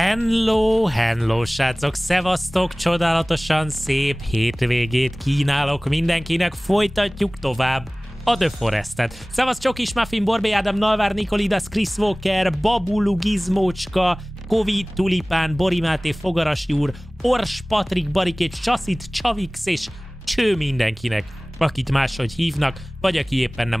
Hello, hello, srácok, szevasztok, csodálatosan szép hétvégét kínálok mindenkinek, folytatjuk tovább a The Forestet. Szevasz Csokis Muffin, Borbé Ádám, Nalvár Nikolidas, Chris Walker, Babulu Gizmócska, Kovi, Tulipán, Borimáté, Fogaras Júr, Ors, Patrik, Barikét, Csaszit, Csavix és cső mindenkinek akit máshogy hívnak, vagy aki éppen nem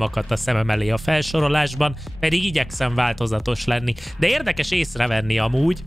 akadt a szemem elé a felsorolásban, pedig igyekszem változatos lenni. De érdekes észrevenni amúgy,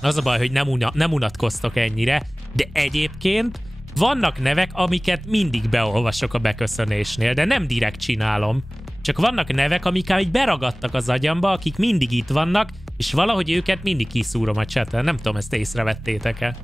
az a baj, hogy nem, una, nem unatkoztok ennyire, de egyébként vannak nevek, amiket mindig beolvasok a beköszönésnél, de nem direkt csinálom. Csak vannak nevek, amik így beragadtak az agyamba, akik mindig itt vannak, és valahogy őket mindig kiszúrom a chaten. Nem tudom, ezt észrevettétek-e.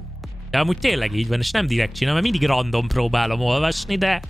De amúgy tényleg így van, és nem direkt csinálom, mert mindig random próbálom olvasni, de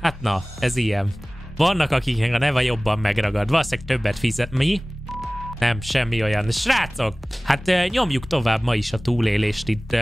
hát na, ez ilyen. Vannak, akiknek a neve jobban megragad. Valószínűleg többet fizet. Mi? Nem, semmi olyan. Srácok, hát nyomjuk tovább ma is a túlélést itt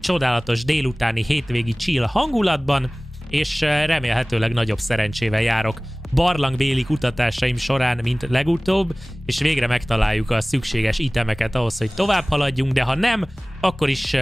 csodálatos délutáni hétvégi chill hangulatban, és remélhetőleg nagyobb szerencsével járok barlangbéli kutatásaim során, mint legutóbb, és végre megtaláljuk a szükséges itemeket ahhoz, hogy tovább haladjunk, de ha nem, akkor is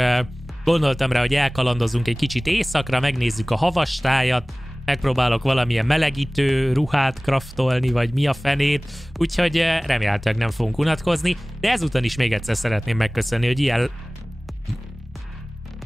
gondoltam rá, hogy elkalandozunk egy kicsit éjszakra, megnézzük a havastájat, megpróbálok valamilyen melegítő ruhát kraftolni, vagy mi a fenét, úgyhogy remélhetőleg nem fogunk unatkozni, de ezúton is még egyszer szeretném megköszönni, hogy ilyen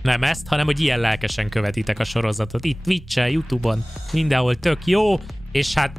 nem ezt, hanem hogy ilyen lelkesen követitek a sorozatot. Itt Twitch-en, Youtube-on, mindenhol tök jó, és hát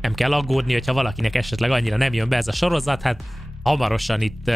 nem kell aggódni, hogyha valakinek esetleg annyira nem jön be ez a sorozat, hát hamarosan itt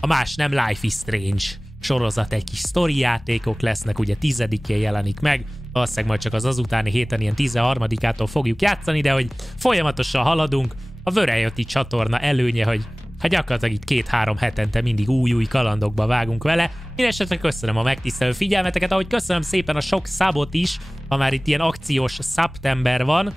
a más nem Life is Strange sorozat, egy kis sztori játékok lesznek, ugye tizedikén jelenik meg, valószínűleg majd csak az azutáni héten ilyen 13-ától fogjuk játszani, de hogy folyamatosan haladunk, a Vörejoti csatorna előnye, hogy hát gyakorlatilag itt két-három hetente mindig új-új kalandokba vágunk vele. Én esetleg köszönöm a megtisztelő figyelmeteket, ahogy köszönöm szépen a sok szabot is, ha már itt ilyen akciós szeptember van.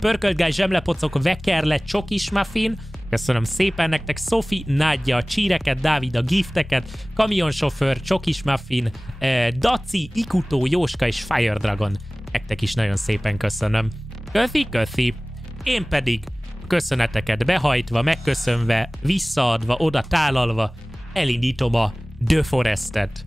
Pörköltgály, zsemlepocok, vekerle, csokis muffin, Köszönöm szépen nektek, Sophie, Nádja, a csíreket, Dávid, a gifteket, kamionsofőr, Csokis Muffin, eh, Daci, Ikuto, Jóska és Fire Dragon. Nektek is nagyon szépen köszönöm. Köszi, köszi. Én pedig köszöneteket behajtva, megköszönve, visszaadva, oda tálalva, elindítom a The Forestet.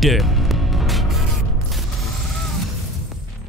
The.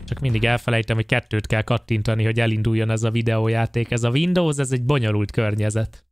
Csak mindig elfelejtem, hogy kettőt kell kattintani, hogy elinduljon ez a videójáték. Ez a Windows, ez egy bonyolult környezet.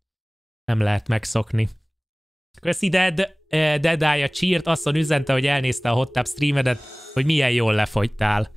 Nem lehet megszokni. Köszi Dead, eh, Dead Eye a Cheert, asszon üzente, hogy elnézte a Hot streamedet, hogy milyen jól lefogytál.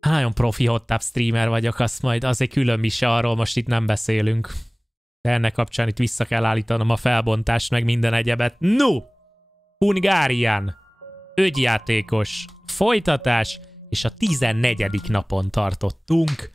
Nagyon profi Hot streamer vagyok, azt majd azért külön is arról most itt nem beszélünk. De ennek kapcsán itt vissza kell állítanom a felbontást, meg minden egyebet. No! Hungarian. Ögyjátékos. Folytatás és a 14. napon tartottunk.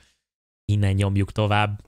Innen nyomjuk tovább.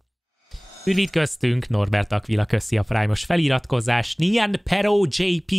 Üdvít köztünk, Norbert Aquila köszi a Prime-os feliratkozást, Nian Pero JP,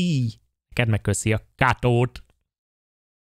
neked meg köszi a katót.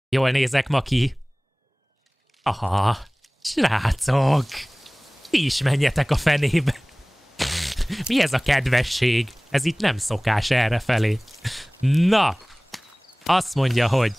Jól nézek ma ki. Aha, srácok, ti is menjetek a fenébe. Mi ez a kedvesség? Ez itt nem szokás erre felé. Na, azt mondja, hogy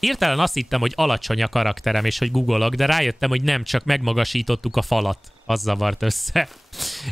Hirtelen azt hittem, hogy alacsony a karakterem, és hogy googolok, de rájöttem, hogy nem, csak megmagasítottuk a falat. Az zavart össze.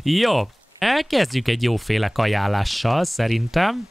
Jó, elkezdjük egy jóféle kajálással, szerintem.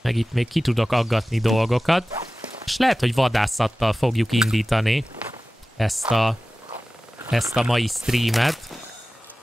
Meg itt még ki tudok aggatni dolgokat. És lehet, hogy vadászattal fogjuk indítani ezt a, ezt a mai streamet.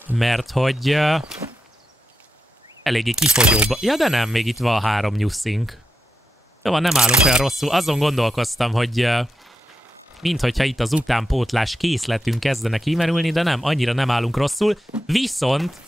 Mert hogy uh, eléggé kifogyóba. Ja, de nem, még itt van három nyuszink. Jó van, nem állunk olyan rosszul. Azon gondolkoztam, hogy minthogyha itt az utánpótlás készletünk kezdene kimerülni, de nem, annyira nem állunk rosszul. Viszont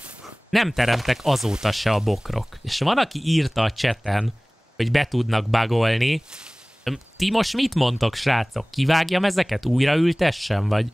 nem teremtek azóta se a bokrok. És van, aki írta a cseten, hogy be tudnak bagolni. Ti most mit mondtok, srácok? Kivágjam ezeket? Újra ültessem, vagy?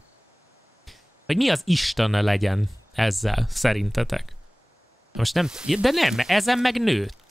Hogy mi az Isten legyen ezzel, szerintetek? Most nem... De nem, ezen meg nőtt.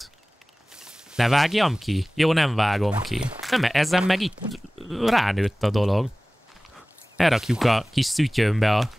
Ne vágjam ki? Jó, nem vágom ki. Nem, ezen meg itt ránőtt a dolog. Elrakjuk a kis szütyőmbe a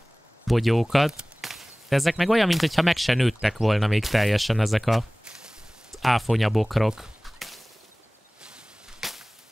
bogyókat. De ezek meg olyan, mintha meg se nőttek volna még teljesen ezek a áfonyabokrok.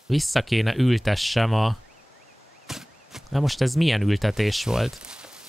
Vissza kéne ültessem a... Na most ez milyen ültetés volt?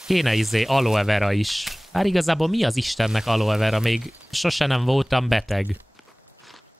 Kéne izé aloe vera is. Bár igazából mi az Istennek aloe vera? Még sose nem voltam beteg.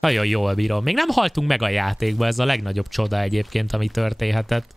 Nagyon jól bírom. Még nem haltunk meg a játékba, ez a legnagyobb csoda egyébként, ami történhetett.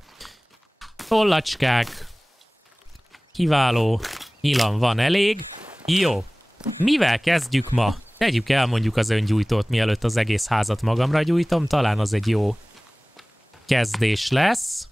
Tollacskák. Kiváló. Nyilan van elég. Jó. Mivel kezdjük ma? Tegyük el mondjuk az öngyújtót, mielőtt az egész házat magamra gyújtom. Talán az egy jó kezdés lesz.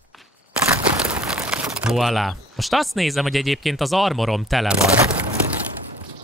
Voilà. Most azt nézem, hogy egyébként az armorom tele van.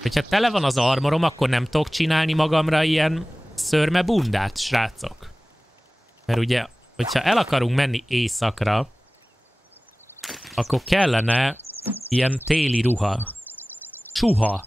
Hogyha tele van az armorom, akkor nem tudok csinálni magamra ilyen szörme bundát, srácok. Mert ugye, hogyha el akarunk menni éjszakra, akkor kellene ilyen téli ruha. Csuha.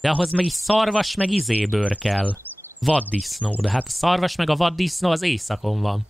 De ahhoz meg is szarvas, meg izébőr kell. Vaddisznó. De hát a szarvas meg a vaddisznó az éjszakon van.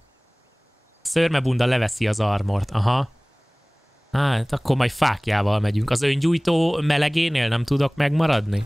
Szörmebunda leveszi az armort. Aha. Hát, akkor majd fákjával megyünk. Az öngyújtó melegénél nem tudok megmaradni?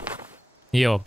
Jó.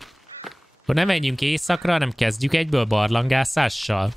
Akkor nem menjünk éjszakra, hanem kezdjük egyből barlangászással.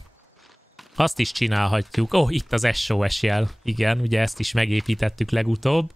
Azt is csinálhatjuk. Ó, oh, itt az SOS jel. Igen, ugye ezt is megépítettük legutóbb.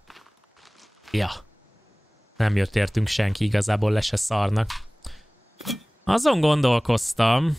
Ja. Nem jött értünk senki, igazából le se szarnak. Azon gondolkoztam,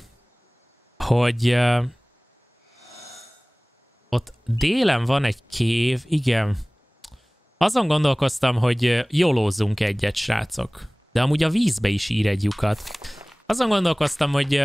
hogy uh, ott délen van egy kév, igen. Azon gondolkoztam, hogy jolózzunk egyet, srácok. De amúgy a vízbe is ír egy lyukat. Azon gondolkoztam, hogy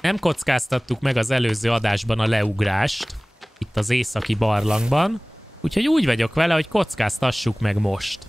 nem kockáztattuk meg az előző adásban a leugrást, itt az északi barlangban, úgyhogy úgy vagyok vele, hogy kockáztassuk meg most.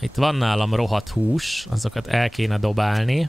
Itt van nálam rohadt hús, azokat el kéne dobálni,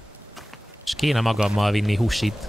és kéne magammal vinni húsit.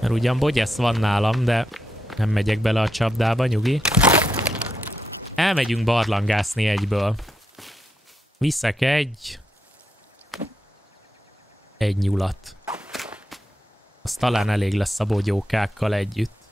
Mert ugyan bogyesz van nálam, de nem megyek bele a csapdába, nyugi. Elmegyünk barlangászni egyből. Viszek egy... Egy nyulat. Az talán elég lesz a bogyókákkal együtt.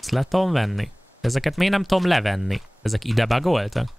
Ezt le tudom venni? Ezeket még nem tudom levenni. Ezek ide bagoltak?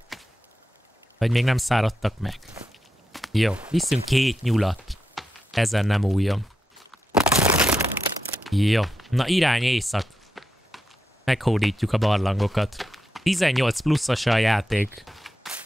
Vagy még nem száradtak meg? Jó, viszünk két nyulat. Ezen nem újjon. Jó, na irány éjszak. Meghódítjuk a barlangokat. 18 pluszos a játék.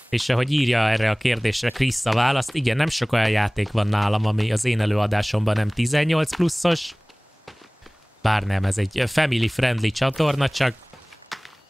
És ahogy írja erre a kérdésre Krisz a választ, igen, nem sok olyan játék van nálam, ami az én előadásomban nem 18 pluszos. Bár nem, ez egy family friendly csatorna, csak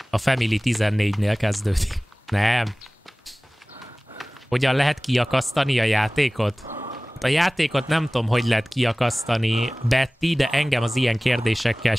a Family 14-nél kezdődik. Nem. Hogyan lehet kiakasztani a játékot? Hát a játékot nem tudom, hogy lehet kiakasztani Betty, de engem az ilyen kérdésekkel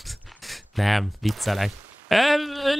Nem, viccelek.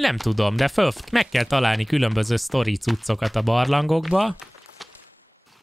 Nem tudom, de föl, meg kell találni különböző story cuccokat a barlangokba.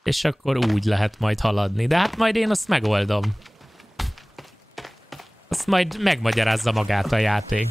És akkor úgy lehet majd haladni. De hát majd én azt megoldom. Azt majd megmagyarázza magát a játék.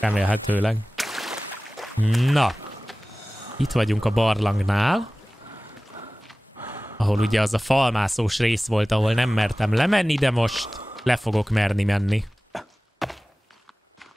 Remélhetőleg. Na. Itt vagyunk a barlangnál. Ahol ugye az a falmászós rész volt, ahol nem mertem lemenni, de most le fogok merni menni.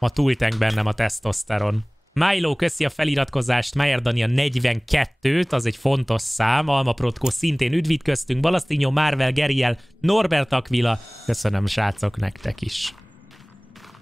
Ma túltenk bennem a tesztoszteron. Milo, köszi a feliratkozást, Mayer a 42-t, az egy fontos szám, Alma Protko szintén üdvít köztünk, Balasztinho, Marvel, Geriel, Norbert Aquila, köszönöm srácok nektek is.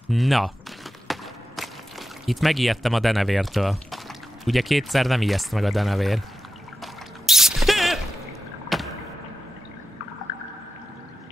Na. Itt megijedtem a denevértől. Ugye kétszer nem ijeszt meg a denevér.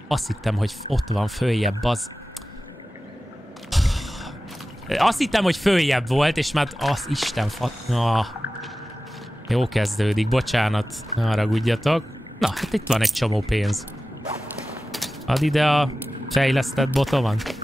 Azt hittem, hogy ott van följebb az... Azt hittem, hogy följebb volt, és már az Isten fa... Ah. Jó kezdődik, bocsánat, ne haragudjatok. Na, hát itt van egy csomó pénz. Add ide a fejlesztett botomat.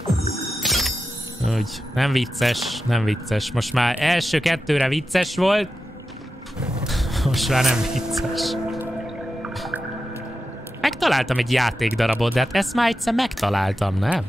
Úgy, nem vicces, nem vicces. Most már első kettőre vicces volt. Most már nem vicces. Megtaláltam egy játékdarabot, de hát ezt már egyszer megtaláltam, nem?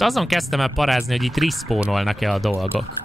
Most azon kezdtem el parázni, hogy itt respawnolnak-e a dolgok.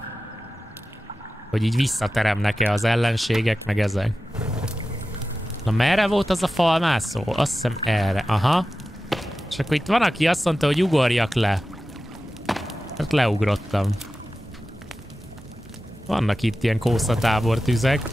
Hogy így visszateremnek-e az ellenségek, meg ezek. Na merre volt az a falmászó? Azt hiszem erre. Aha. És akkor itt van, aki azt mondta, hogy ugorjak le. Hát leugrottam. Vannak itt ilyen kószatábor tüzek.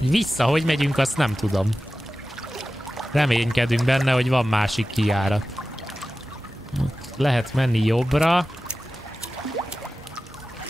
Vissza, hogy megyünk, azt nem tudom. Reménykedünk benne, hogy van másik kiárat. Lehet menni jobbra.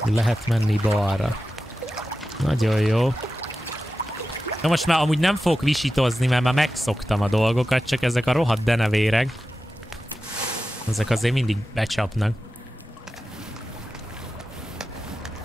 Lehet menni balra. Nagyon jó. Na most már amúgy nem fogok visítozni, mert már megszoktam a dolgokat, csak ezek a rohadt denevéreg. Ezek azért mindig becsapnak.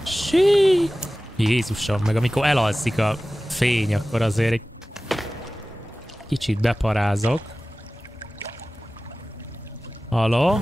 Sí. Jézusom, meg amikor elalszik a fény, akkor azért egy kicsit beparázok. Halló?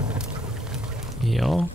Jó.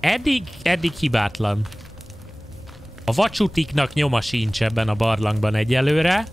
Eddig, eddig hibátlan. A vacsutiknak nyoma sincs ebben a barlangban egyelőre.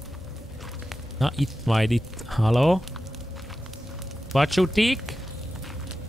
Na, itt majd itt. Halló? Vacsutik?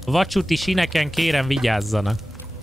A vacsuti sineken kérem vigyázzanak.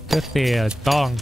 Kötél, tank.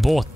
Bot.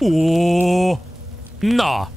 Ó, Na!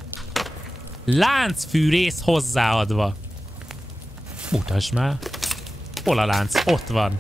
Láncfűrész hozzáadva. Mutasd már. Hol a lánc? Ott van.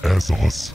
Ez az.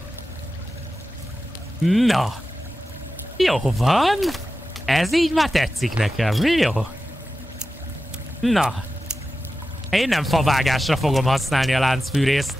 Na! Jó van! Ez így már tetszik nekem, jó? Na! Én nem favágásra fogom használni a láncfűrészt.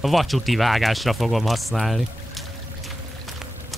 A vacsuti vágásra fogom használni.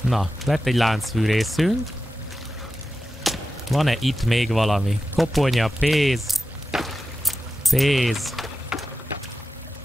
Na, lett egy láncfűrészünk. Van-e itt még valami? Koponya, pénz. Pénz.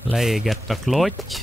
Leégett a klotty.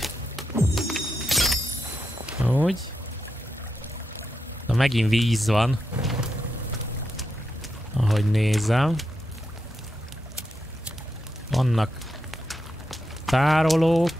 Úgy. Na megint víz van. Ahogy nézem. Vannak tárolók.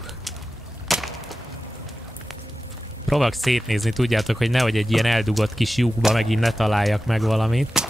Próbálok szétnézni, tudjátok, hogy nehogy egy ilyen eldugott kis lyukba megint ne találjak meg valamit.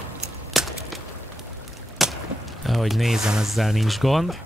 Ahogy nézem, ezzel nincs gond.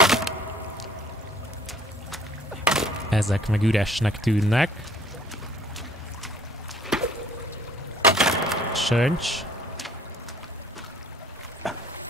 Ezek meg üresnek tűnnek. Söncs.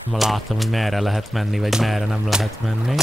Ma látom, hogy merre lehet menni, vagy merre nem lehet menni.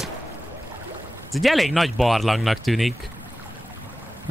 Ez egy elég nagy barlangnak tűnik.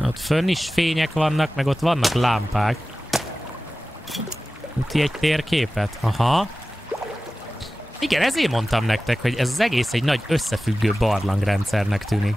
Ott fönn is fények vannak, meg ott vannak lámpák. Muti egy térképet? Aha. Igen, ezért mondtam nektek, hogy ez az egész egy nagy összefüggő barlangrendszernek tűnik.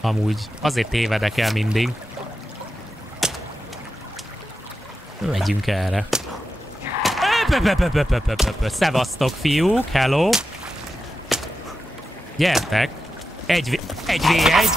Amúgy. Azért tévedek el mindig. Megyünk erre. Szevasztok, fiúk! Hello! Gyertek! Egy, egy v egy.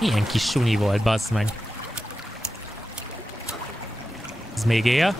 Milyen kis suni volt, bazd meg. Ez még él?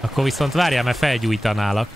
Akkor viszont várjál, mert felgyújtanálak.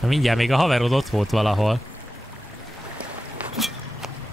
Na mindjárt még a haverod ott volt valahol.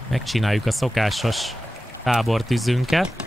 Megcsináljuk a szokásos tábortűzünket.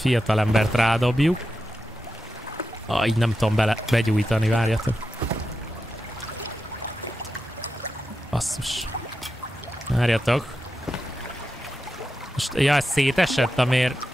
Fiatalembert rádobjuk. Ah, így nem tudom bele, begyújtani, várjatok. Basszus. Várjatok. Most, ja, szétesett, amért...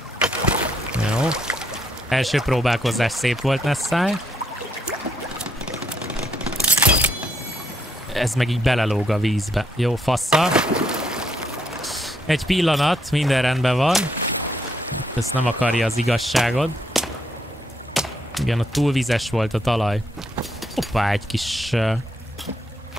Jó. Első próbálkozás szép volt, Nessai. Ez meg így belelóg a vízbe. Jó, fassa. Egy pillanat, minden rendben van. Ezt nem akarja az igazságod. Igen, a túlvizes volt a talaj. Hoppá, egy kis uh,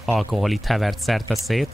alkohol itt hevert szerte szét.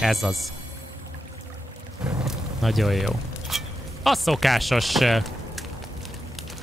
Ez az. Nagyon jó. A szokásos uh,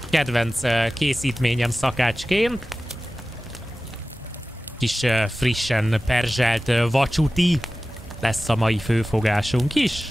kedvenc uh, készítményem szakácsként. Kis uh, frissen perzselt uh, vacsuti lesz a mai főfogásunk is.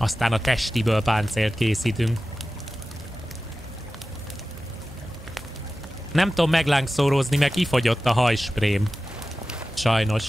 Aztán a testiből páncélt készítünk. Nem tudom meglángszórózni, mert kifogyott a hajsprém. Sajnos.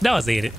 De azért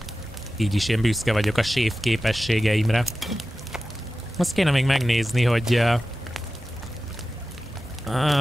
így is én büszke vagyok a séf képességeimre. Azt kéne még megnézni, hogy uh,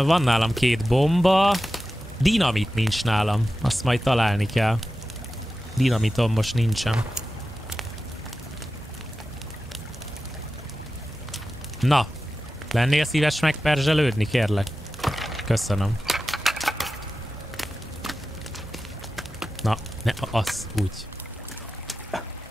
van nálam két bomba, dinamit nincs nálam. Azt majd találni kell. Dinamitom most nincsen. Na, lennél szíves megperzselődni, kérlek? Köszönöm. Na, ne, az, úgy.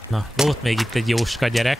Na, volt még itt egy jóska gyerek.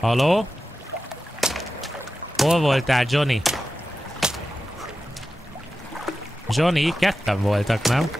Haló? Hol voltál, Johnny? Johnny, ketten voltak, nem?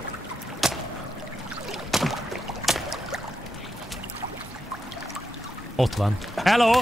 Ott van. Hello!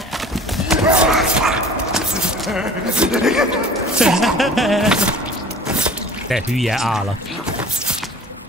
Te hülye állat.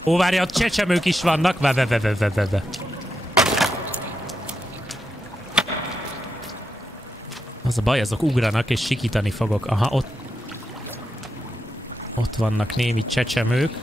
Ó, várja, a csecsemők is vannak. Ve, ve, ve, ve, ve, ve. Az a baj, azok ugranak és sikítani fogok. Aha, ott. Ott vannak némi csecsemők.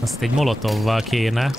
Azt egy molotovval kéne.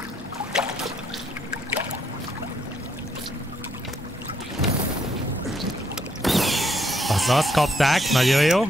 Azaz, kapták, nagyon jó.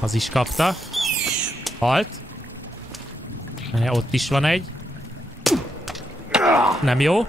Az is kapta. Halt. Ott is van egy. Nem jó.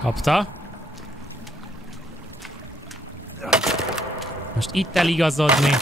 Kapta. Most itt eligazodni.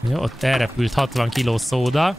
Jó, ott elrepült 60 kiló szóda.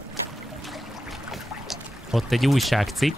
Ott egy újságcikk.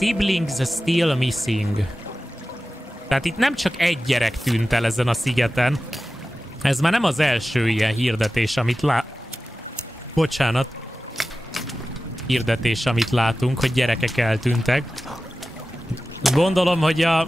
Siblings still missing. Tehát itt nem csak egy gyerek tűnt el ezen a szigeten. Ez már nem az első ilyen hirdetés, amit lá... Bocsánat. Hirdetés, amit látunk, hogy gyerekek eltűntek. Gondolom, hogy a,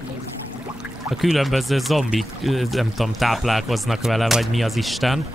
a különböző zombik, nem tudom, táplálkoznak vele, vagy mi az Isten.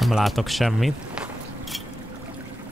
Nem látok semmit.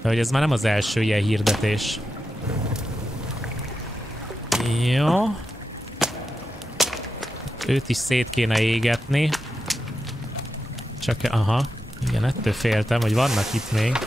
De hogy ez már nem az első ilyen hirdetés. Jó. Őt is szét kéne égetni. Csak, aha. Igen, ettől féltem, hogy vannak itt még.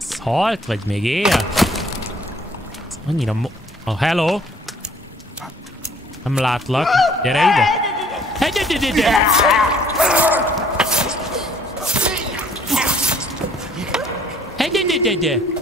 Ez halt, vagy még él? Ez annyira mo oh, hello! Nem látlak. Gyere ide! Hey, gyere, gyere, gyere! Hey, gyere, gyere, gyere!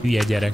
Hülye gyerek.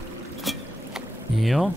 Jó.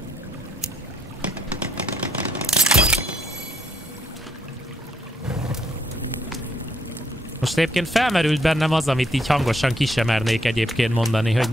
Most egyébként felmerült bennem az, amit így hangosan kisemernék egyébként mondani, hogy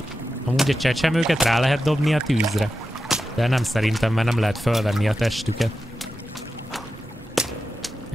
amúgy a csecsemőket rá lehet dobni a tűzre. De nem szerintem, mert nem lehet fölvenni a testüket.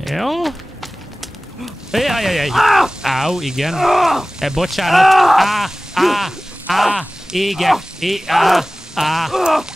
Jó. Jajajaj. Áú, igen. E, bocsánat. Á, á, á, égek. É, á, á,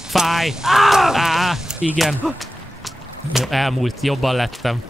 fáj. Á, igen. Jó, elmúlt, jobban lettem.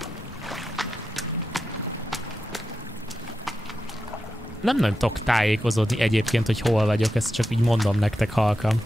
nem nagyon tudok tájékozódni egyébként, hogy hol vagyok, ezt csak így mondom nektek halkam.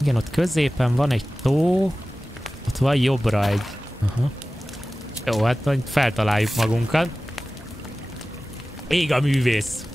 Igen, ott középen van egy tó, ott van jobbra egy. Aha. Jó, hát majd feltaláljuk magunkat. Ég a művész.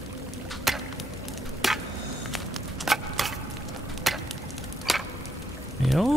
Jó.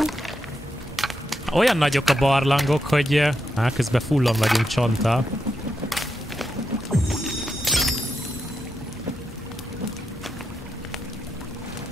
Olyan nagyok a barlangok, hogy... Á, közben fullon vagyunk csonttal.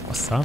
Assza.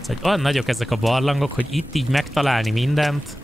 Szóval olyan nagyok ezek a barlangok, hogy itt így megtalálni mindent,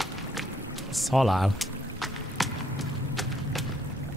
ez halál.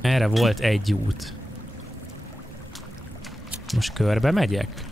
Erre volt egy út. Most körbe megyek?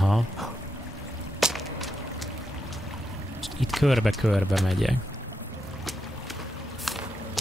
Aha. Most itt körbe-körbe megyek.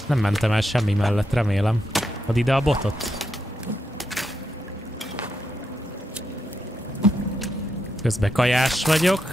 Nem mentem el semmi mellett, remélem. Ad ide a botot. Közben kajás vagyok.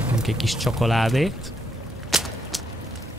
Menjünk egy kis csokoládét.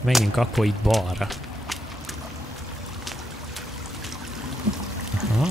Menjünk akkor itt balra. Aha.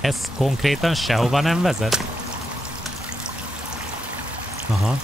Ez konkrétan sehova nem vezet? Aha.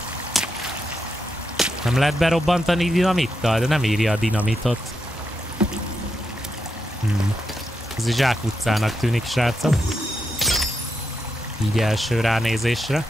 Nem lehet berobbantani dinamittal? De nem írja a dinamitot. Hmm. Ez egy zsákutcának tűnik, srácok. Így első ránézésre.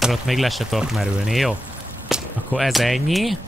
Mert ott még le se tudok merülni, jó? Akkor ez ennyi.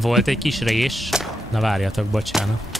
Volt egy kis rés. Na várjatok, bocsánat.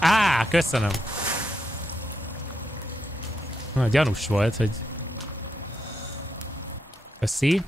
Á, köszönöm. Na, gyanús volt, hogy... Köszi.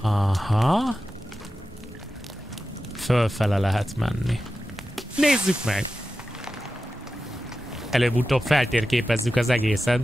Aha. Fölfele lehet menni. Nézzük meg! Előbb-utóbb feltérképezzük az egészet.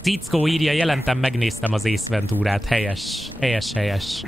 Cickó írja, jelentem megnéztem az Ace Venturát. Helyes, helyes, helyes.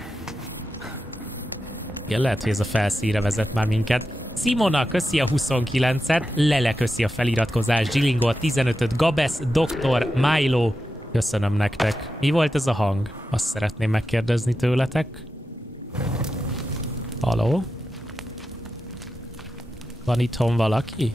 Igen, lehet, hogy ez a felszíre vezet már minket. Simona köszi a 29-et, Lele köszi a feliratkozást, Gilingo a 15-öt, Gabesz, Doktor, Milo, köszönöm nektek. Mi volt ez a hang? Azt szeretném megkérdezni tőletek. Haló? Van itthon valaki?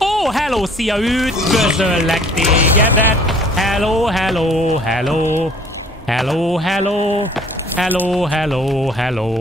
Ó, oh, hello, szia, üdvözöllek tégedet! Hello, hello, hello! Hello, hello! Hello, hello, hello!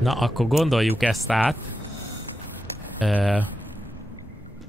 Na, akkor gondoljuk ezt át. Ö,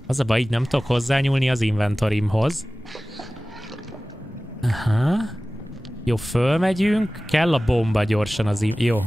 az a baj, így nem tudok hozzányúlni az inventorimhoz. Aha. Jó, fölmegyünk. Kell a bomba gyorsan az... Jó.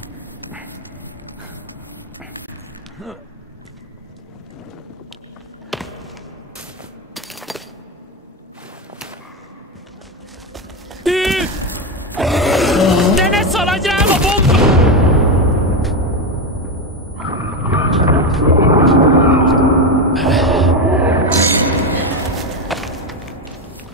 De ne szaladj rám a bomba!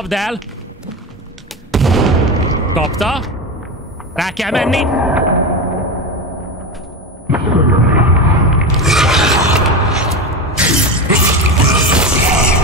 Kapd el! Kapta! Rá kell menni!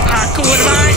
Á, kurvány!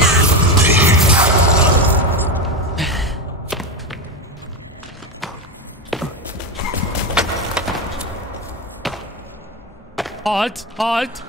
Halt! Halt!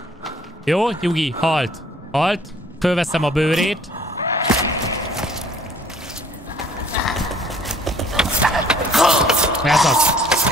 Jó, nyugi, halt! Halt! Fölveszem a bőrét. Ez az.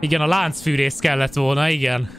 Igen, a láncfűrész kellett volna, igen.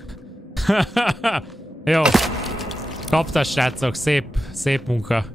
Jó. Kapta, srácok, szép, szép munka.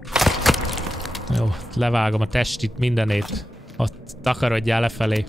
Jó, levágom a testit, mindenét. Ott takarodjál lefelé.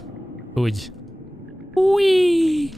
Úgy. Új!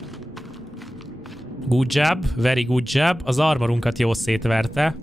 Good job, very good job. Az armorunkat jó szétverte.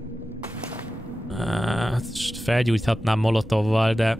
Hát, felgyújthatnám molotovval, de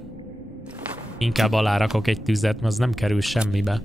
inkább alárakok egy tüzet, mert az nem kerül semmibe.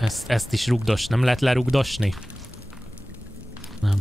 Ezt, ezt is rugdos. Nem lehet lerugdosni? Nem.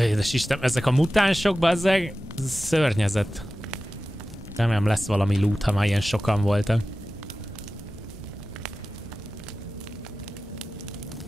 Édes Isten, ezek a mutánsok, bazzeg, szörnyezet. Remélem lesz valami loot, ha már ilyen sokan voltak.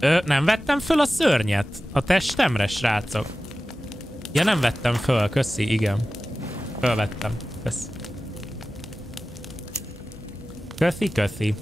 Ö, nem vettem föl a szörnyet? A testemre, srácok? Ja, nem vettem föl, köszi, igen. Fölvettem, köszi. Köszi, köszi.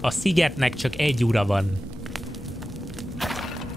A szigetnek csak egy ura van.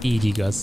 Így igaz.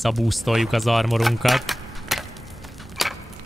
Visszabúztoljuk az armorunkat.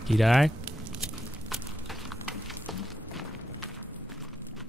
Király.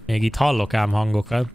Még itt hallok ám hangokat.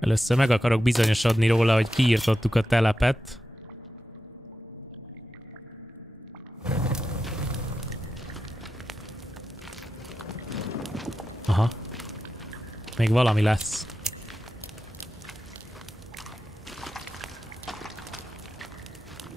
Először meg akarok bizonyosodni róla, hogy kiírtottuk a telepet. Aha. Még valami lesz.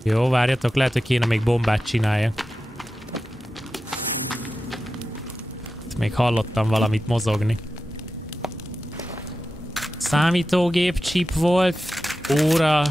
Jó, várjatok, lehet, hogy kéne még bombát csináljak. Még hallottam valamit mozogni. Számítógép chip volt, óra,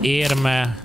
érme.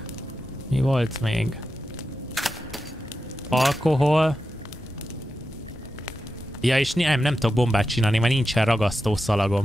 Mi volt még? Alkohol. Ja, és nem, nem tudok bombát csinálni, mert nincsen ragasztó szalagom.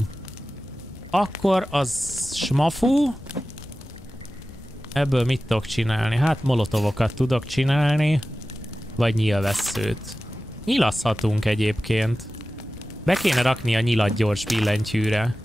Akkor az smafú. Ebből mit tudok csinálni? Hát molotovokat tudok csinálni. Vagy nyilvesszőt. Nyilaszhatunk egyébként. Be kéne rakni a nyilat gyors billentyűre.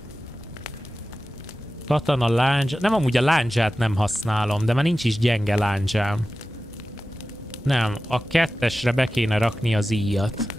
Katana lándzsa. Nem, amúgy a lándzsát nem használom, de már nincs is gyenge lándzsám. Nem, a kettesre be kéne rakni az íjat.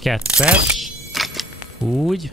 Kettes. Úgy.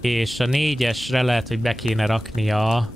És a négyesre lehet, hogy be kéne rakni a...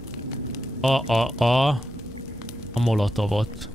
A, a, a... A molotovot.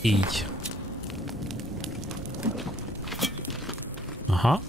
Így. Aha.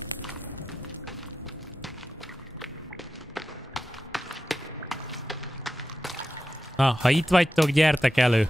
Na, ha itt vagytok, gyertek elő.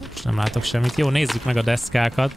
Most nem látok semmit. Jó, nézzük meg a deszkákat.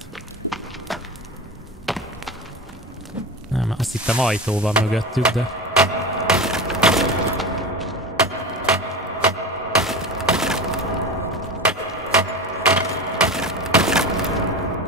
Nem, azt hittem ajtó van mögöttük, de...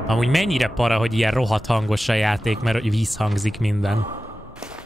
Amúgy mennyire para, hogy ilyen rohadt hangos a játék, mert vízhangzik minden.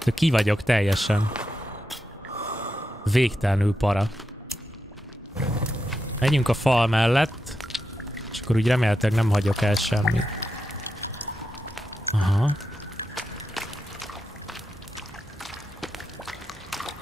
De ki vagyok teljesen. Végtelenül para. Menjünk a fal mellett. És akkor úgy remélhetőleg nem hagyok el semmit. Aha.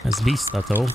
Ez biztató.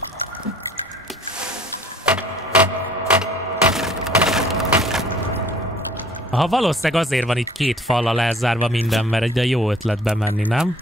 Ha valószínűleg azért van itt két fallal elzárva minden, mert egy jó ötlet bemenni, nem?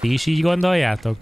Ti is így gondoljátok?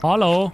Haló?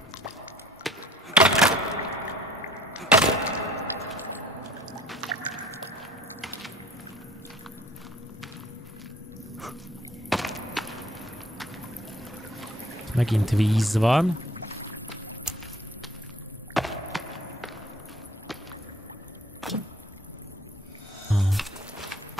Megint víz van.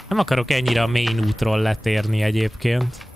Nem akarok ennyire a main útról letérni egyébként.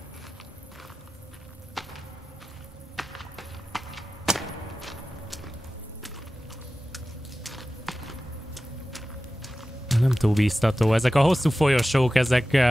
Nem túl bíztató. Ezek a hosszú folyosók, ezek... Eh.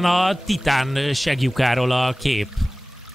Van a titán segjukáról a kép.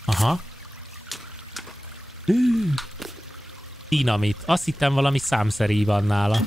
Aha. Dinamit. Azt hittem valami számszerű van nála.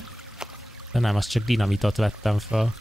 De nem, azt csak dinamitot vettem fel.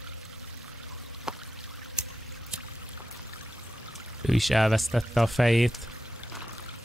Ő is elvesztette a fejét.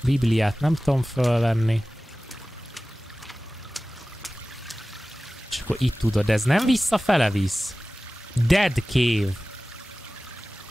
Bibliát nem tudom fölvenni. És akkor itt tudod, ez nem visszafele visz. Dead Cave.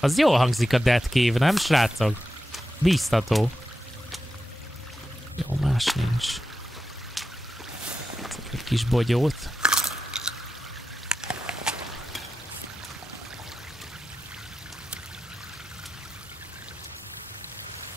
Az jól hangzik a Dead Cave, nem srácok? Bíztató. Jó, más nincs. Egy kis bogyót.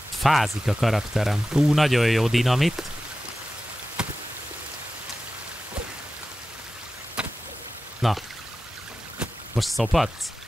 Fázik a karakterem. Ú, nagyon jó dinamit. Na. Most szopatsz?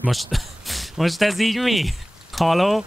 Most, most ez így mi? Haló?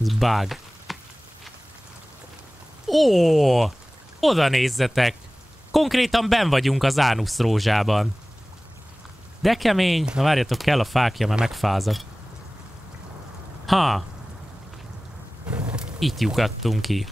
Ez bug. Ó, oda nézzetek. Konkrétan ben vagyunk az ánusz rózsában. De kemény. Na várjatok, kell a fákja, mert megfázok. Ha. Itt lyukadtunk ki.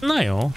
Na jó.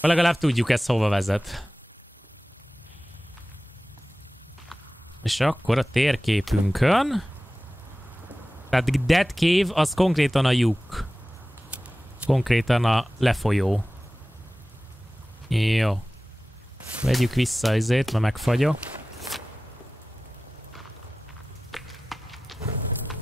Legalább tudjuk ez hova vezet. És akkor a térképünkön... Tehát Dead Cave az konkrétan a lyuk. Konkrétan a lefolyó. Jó. Vegyük vissza izét, mert megfagyok.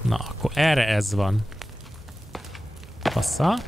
Na, akkor erre ez van. Passza.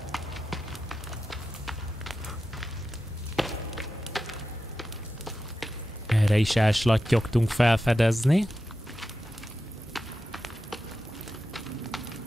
Erre is elslattyogtunk felfedezni.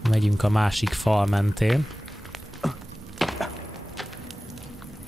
Megyünk a másik fal mentén.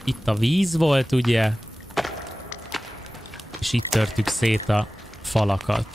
Itt a víz volt, ugye? És itt törtük szét a falakat.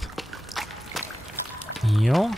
Jó.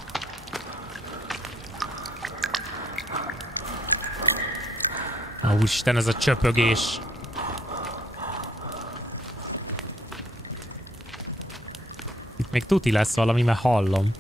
Ó, Isten, ez a csöpögés. Még tuti lesz valami, mert hallom.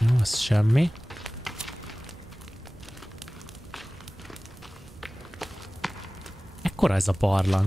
Jó, az semmi. Ekkora ez a barlang.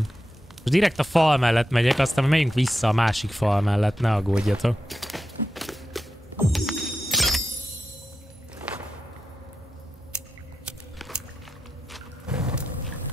Most direkt a fal mellett megyek, aztán megyünk vissza a másik fal mellett, ne aggódjatok.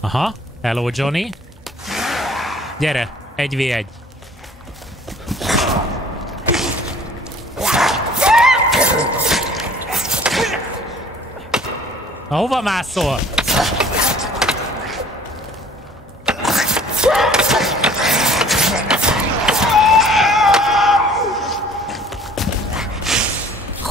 Aha, hello Johnny. Gyere, 1v1. Na, hova mászol?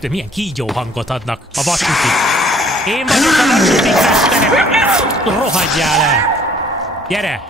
De milyen kígyó hangot adnak a vasútik. Én vagyok a vasútik mestere. Rohadjál le! Gyere!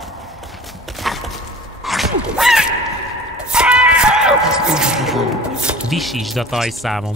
Visítsd a tajszámom.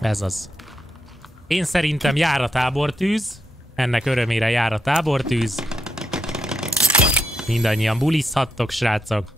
Ez az. Én szerintem jár a tábortűz. Ennek örömére jár a tábortűz. Mindannyian bulizhattok, srácok.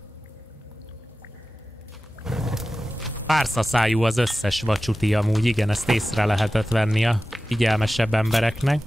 Párszaszájú az összes vacsuti amúgy, igen, ezt észre lehetett venni a figyelmesebb embereknek.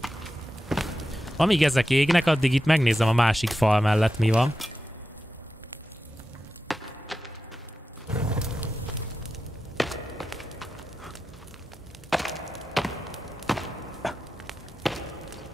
Amíg ezek égnek, addig itt megnézem a másik fal mellett mi van.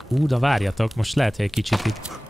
Ú, de várjatok, most lehet, hogy egy kicsit itt...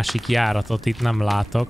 másik járatot itt nem látok.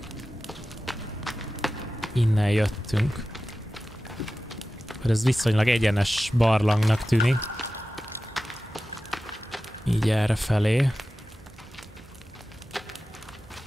Innen jöttünk. Ez viszonylag egyenes barlangnak tűnik. Így erre felé.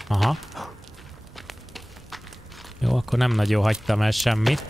Aha. Jó, akkor nem nagyon hagytam el semmit.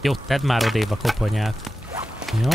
Jó, tedd már odébb a koponyát. Jó.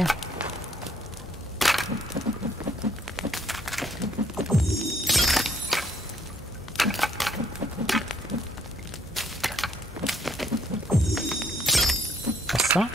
Passza.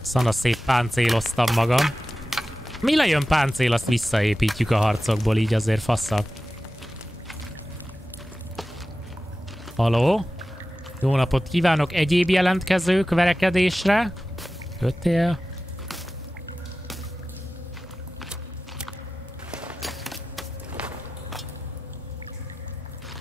Szana szép páncéloztam magam. Mi lejön páncél, azt visszaépítjük a harcokból, így azért fassa. Haló? Jó napot kívánok! Egyéb jelentkezők verekedésre? Kötél?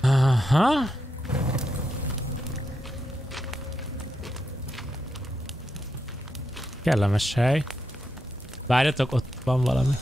Aha. Kellemes hely. Várjatok, ott van valami.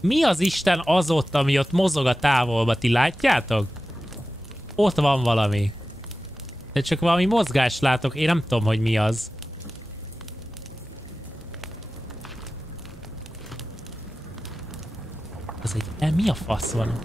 Mi az Isten az ott, ami ott mozog a távolba? Ti látjátok? Ott van valami. De csak valami mozgást látok, én nem tudom, hogy mi az. Az egy... E, mi a fasz van?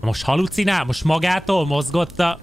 Most halucinál? Most magától mozgott a...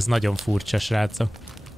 Ez nagyon furcsa, srácok.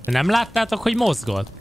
Nem láttátok, hogy mozgott?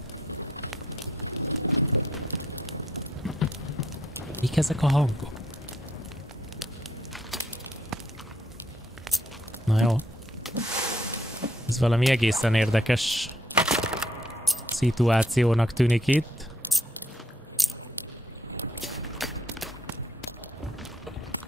Mik ezek a hangok? Na jó. Ez valami egészen érdekes szituációnak tűnik itt.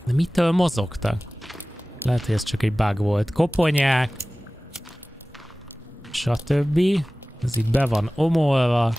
De mitől mozogtak? Lehet, hogy ez csak egy bug volt. Koponyák. Stb. Ez itt be van omolva.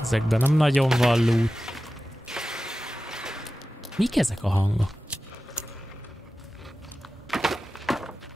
Ezekben nem nagyon van loot. Mik ezek a hangok?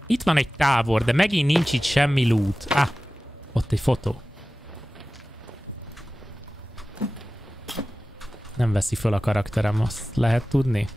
Itt van egy tábor, de megint nincs itt semmi loot. Ah, ott egy fotó. Nem veszi föl a karakterem, azt lehet tudni?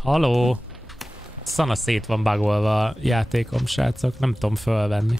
Haló? Szana szét van bagolva a játékom, srácok. Nem tudom fölvenni.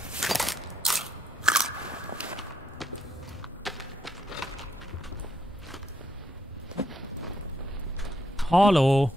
Haló?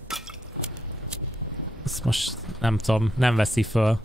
Ezt most nem tudom, nem veszi föl.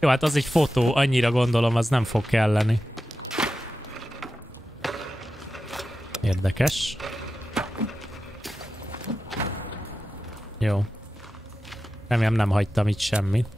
Jó, hát az egy fotó, annyira gondolom, az nem fog kelleni. Érdekes. Jó. Remélem nem hagytam itt semmit.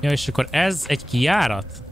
Ja, és akkor ez egy kijárat?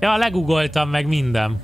Ja, legugoltam meg minden.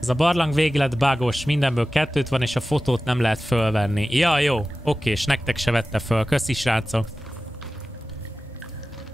Ez a barlang véglet bugos, mindenből kettőt van, és a fotót nem lehet fölvenni. Ja, jó. Oké, és nektek se vette föl. Köszi, srácok.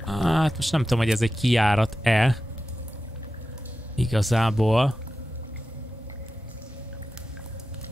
Hát most nem tudom, hogy ez egy kijárat-e. Igazából.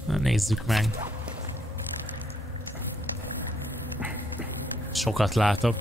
Na, nézzük meg. Sokat látok.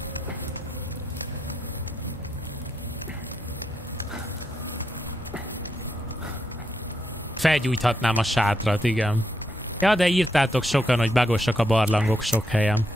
Felgyújthatnám a sátrat, igen. Ja, de írtátok sokan, hogy bagosak a barlangok sok helyen.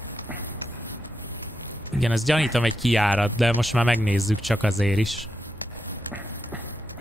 Igen, ez gyanítom egy kiárat, de most már megnézzük csak azért is.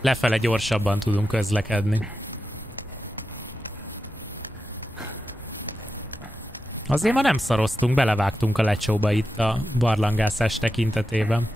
Lefele gyorsabban tudunk közlekedni. Azért ma nem szaroztunk, belevágtunk a lecsóba itt a barlangászás tekintetében.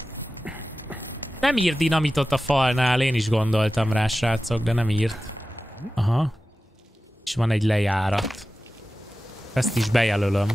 Nem írt dinamitot a falnál, én is gondoltam rá, srácok, de nem írt. Aha. És van egy lejárat. Ezt is bejelölöm.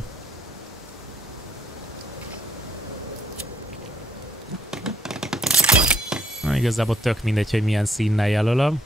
Igazából tök mindegy, hogy milyen színnel jelölöm.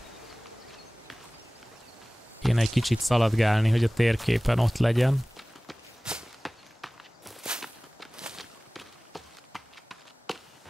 Kéne egy kicsit szaladgálni, hogy a térképen ott legyen.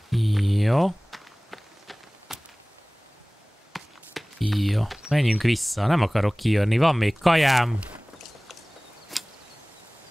Jó. Jó. Menjünk vissza. Nem akarok kijönni. Van még kajám.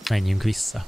Menjünk vissza.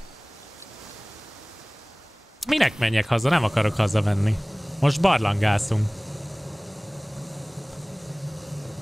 Minek menjek haza? Nem akarok hazamenni. Most barlangászunk.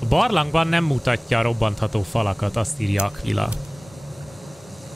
A barlangban nem mutatja a robbantható falakat, azt írja Aquila.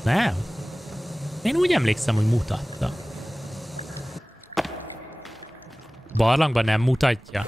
Nem? Én úgy emlékszem, hogy mutatta. Barlangban nem mutatja?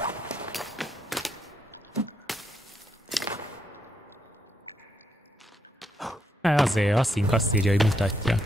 Ne, azért, a szink azt írja, hogy mutatja.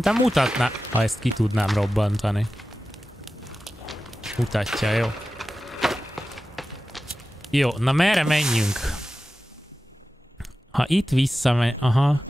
De mutatná, ha ezt ki tudnám robbantani. Mutatja, jó. Jó, na merre menjünk? Ha itt visszamegy, aha.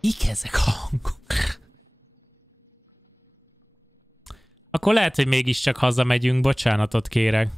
Mik ezek a hangok? Akkor lehet, hogy mégiscsak hazamegyünk, bocsánatot kérek.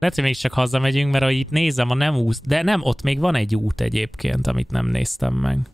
Lehet, hogy mégiscsak hazamegyünk, mert ahogy itt nézem, a nem úsz... De nem, ott még van egy út egyébként, amit nem néztem meg.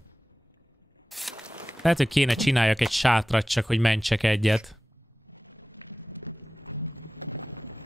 Lehet, hogy kéne csináljak egy sátrat csak, hogy mentsek egyet.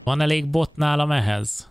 Van elég bot nálam ehhez?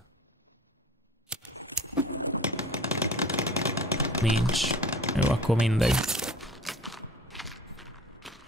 Nincs. Jó, akkor mindegy.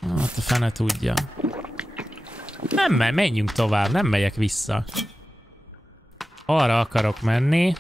Hát a fene tudja. Nem, menjünk tovább, nem megyek vissza. Arra akarok menni.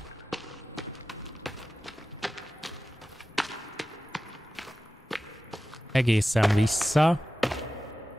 Egészen vissza.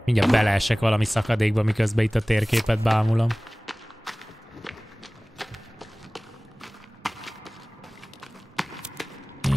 Mindjárt beleesek valami szakadékba, miközben itt a térképet bámulom.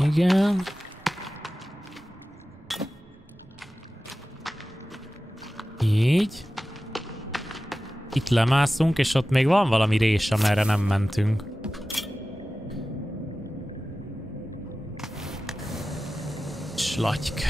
Igen. Így. Itt lemászunk, és ott még van valami rés, amerre nem mentünk. Slatyk.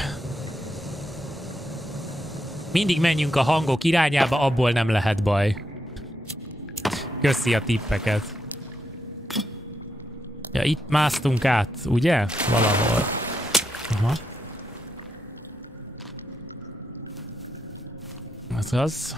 Mindig menjünk a hangok irányába, abból nem lehet baj. Köszi a tippeket. Ja, itt másztunk át, ugye? Valahol. Aha. Az az.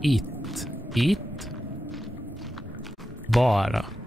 És itt, itt, balra.